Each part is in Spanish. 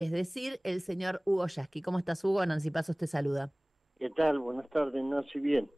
es decir, el señor Hugo Yasky. ¿Cómo estás, Hugo? Nancy Pasos te saluda. ¿Qué tal? Buenas tardes, Nancy. Bien.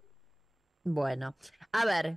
Bueno, a ver,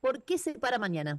¿por qué se para mañana?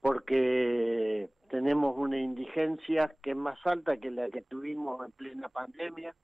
Porque tenemos una indigencia que es más alta que la que tuvimos en plena pandemia,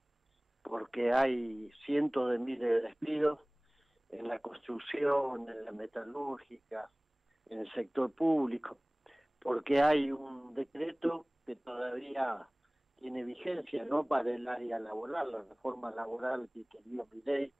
porque hay cientos de miles de despidos en la construcción, en la metalúrgica, en el sector público, porque hay un decreto que todavía tiene vigencia no para el área laboral, la reforma laboral que quería ley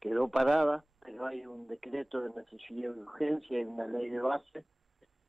quedó parada, pero hay un decreto de necesidad de urgencia y una ley de base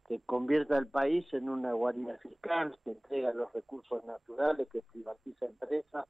que convierta al país en una guarida fiscal, que entrega los recursos naturales, que privatiza empresas,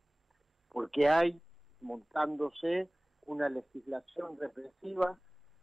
porque hay montándose una legislación represiva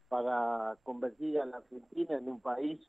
para convertir a la Argentina en un país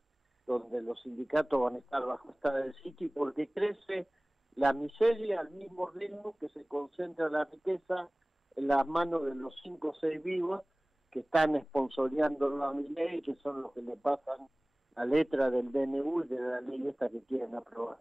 donde los sindicatos van a estar bajo estado de sitio porque crece la miseria al mismo ritmo que se concentra la riqueza en las manos de los cinco o seis vivos que están esponsoreando la ley, que son los que le pasan la letra del DNU y de la ley esta que quieren aprobar.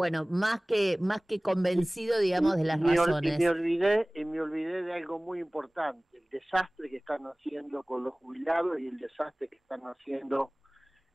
Bueno, más que más que convencido, digamos, de las razones. Y me olvidé, y me olvidé de algo muy importante, el desastre que están haciendo con los jubilados y el desastre que están haciendo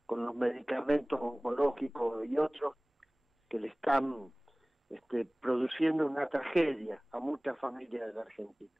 con los medicamentos oncológicos y otros que le están este, produciendo una tragedia a muchas familias de la Argentina.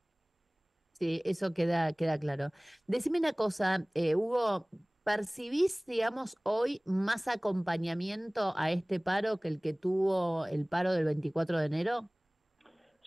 Sí, eso queda, queda claro. Decime una cosa, eh, Hugo, ¿percibís, digamos, hoy más acompañamiento a este paro que el que tuvo el paro del 24 de enero?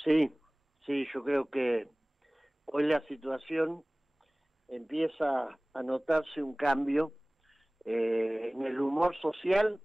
Sí, sí, yo creo que hoy la situación empieza a notarse un cambio eh, en el humor social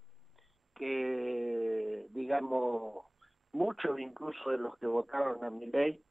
que, digamos, muchos incluso de los que votaron a mi ley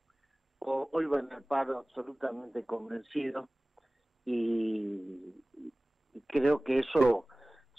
hoy van al paro absolutamente convencidos y, creo que eso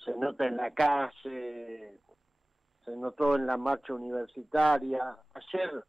se nota en la calle, se notó en la marcha universitaria. Ayer,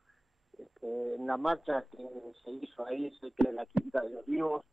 este, en la marcha que se hizo ahí, que en la Quinta de Olivos,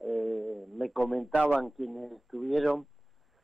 eh, me comentaban quienes estuvieron,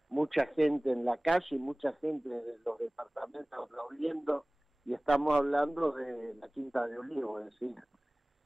mucha gente en la calle, mucha gente de los departamentos aplaudiendo, y estamos hablando de la Quinta de Olivos, es decir,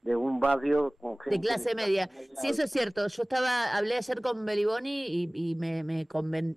de un barrio con gente... De clase media. Sí, eso es cierto. Yo estaba, hablé ayer con Beriboni y, y me, me,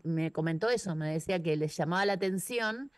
me comentó eso, me decía que les llamaba la atención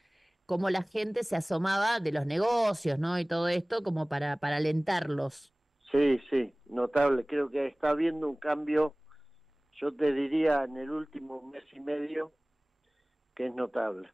cómo la gente se asomaba de los negocios, ¿no? Y todo esto como para, para alentarlos. Sí, sí, notable. Creo que está habiendo un cambio, yo te diría, en el último mes y medio, que es notable.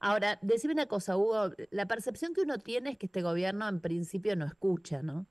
Ahora, decime una cosa, Hugo, la percepción que uno tiene es que este gobierno en principio no escucha, ¿no?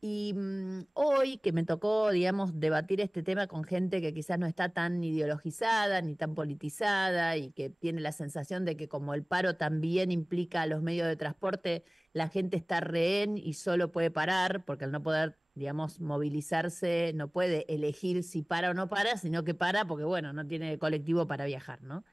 Y mm, hoy que me tocó, digamos, debatir este tema con gente que quizás no está tan ideologizada ni tan politizada y que tiene la sensación de que como el paro también implica a los medios de transporte, la gente está rehén y solo puede parar, porque al no poder, digamos, movilizarse, no puede elegir si para o no para, sino que para porque, bueno, no tiene colectivo para viajar, ¿no?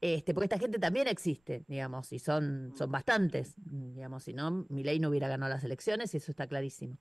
Este, porque esta gente también existe, digamos, y son, son bastantes, digamos, si no, ley no hubiera ganado las elecciones y eso está clarísimo.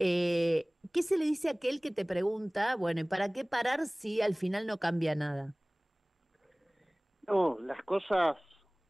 Eh, ¿Qué se le dice a aquel que te pregunta, bueno, ¿y para qué parar si al final no cambia nada? No, las cosas,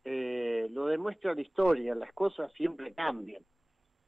eh, lo demuestra la historia, las cosas siempre cambian.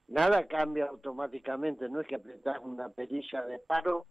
Nada cambia automáticamente, no es que apretas una perilla de paro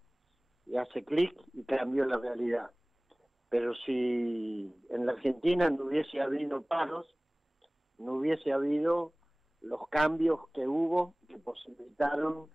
y hace clic y cambió la realidad pero si en la Argentina no hubiese habido paros, no hubiese habido los cambios que hubo que posibilitaron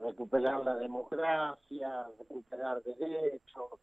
recuperar la democracia, recuperar derechos,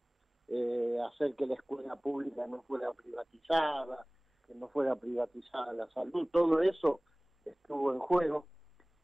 eh, hacer que la escuela pública no fuera privatizada, que no fuera privatizada la salud, todo eso estuvo en juego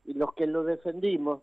y los que lo defendimos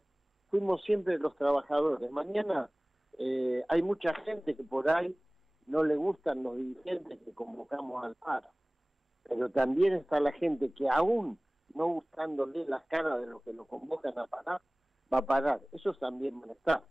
fuimos siempre los trabajadores. Mañana eh, hay mucha gente que por ahí no le gustan los dirigentes que convocamos al paro. Pero también está la gente que aún no gustándole las caras de los que lo convocan a parar, va a parar. Esos también van a estar.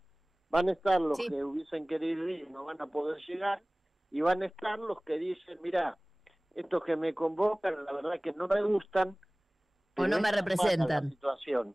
Van a estar los que hubiesen querido ir y no van a poder llegar, y van a estar los que dicen, mira, estos que me convocan, la verdad que no me gustan. O no me representan. situación.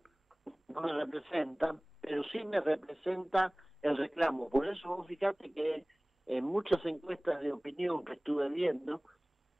No me representan, pero sí me representa el reclamo. Por eso vos fíjate que en muchas encuestas de opinión que estuve viendo,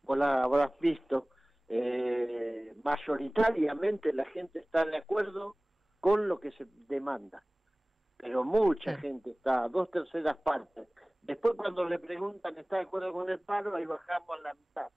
vos la habrás visto, eh, mayoritariamente la gente está de acuerdo con lo que se demanda, pero mucha gente está, dos terceras partes. Después cuando le preguntan, ¿está de acuerdo con el paro? Ahí bajamos a la mitad.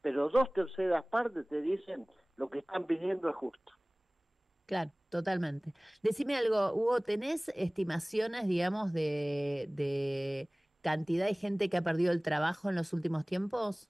Pero dos terceras partes te dicen, lo que están pidiendo es justo. Claro, totalmente. Decime algo, Hugo, ¿tenés estimaciones, digamos, de, de cantidad de gente que ha perdido el trabajo en los últimos tiempos?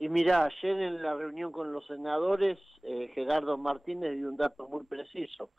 Y mira, ayer en la reunión con los senadores, eh, Gerardo Martínez dio un dato muy preciso.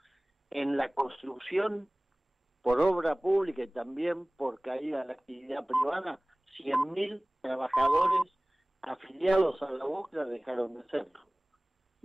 En la construcción, por obra pública y también por caída de la actividad privada, 100.000 trabajadores afiliados a la UCRA dejaron de serlo.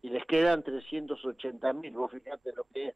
Y les quedan 380.000, vos fíjate lo que es.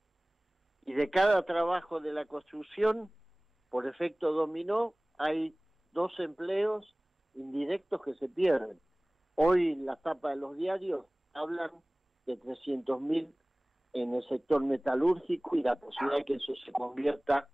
Y de cada trabajo de la construcción, por efecto dominó, hay dos empleos indirectos que se pierden Hoy la tapa de los diarios hablan de 300.000 en el sector metalúrgico y la posibilidad de que eso se convierta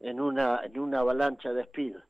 en una, en una avalancha de despidos.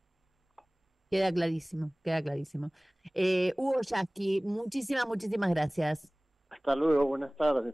Queda clarísimo, queda clarísimo. Eh, Hugo Yasky, muchísimas, muchísimas gracias. Hasta luego, buenas tardes.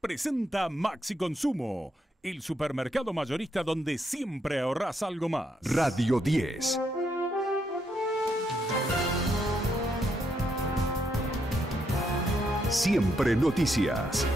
Presenta Maxi Consumo, el supermercado mayorista donde siempre ahorras algo más. Radio 10. Siempre noticias.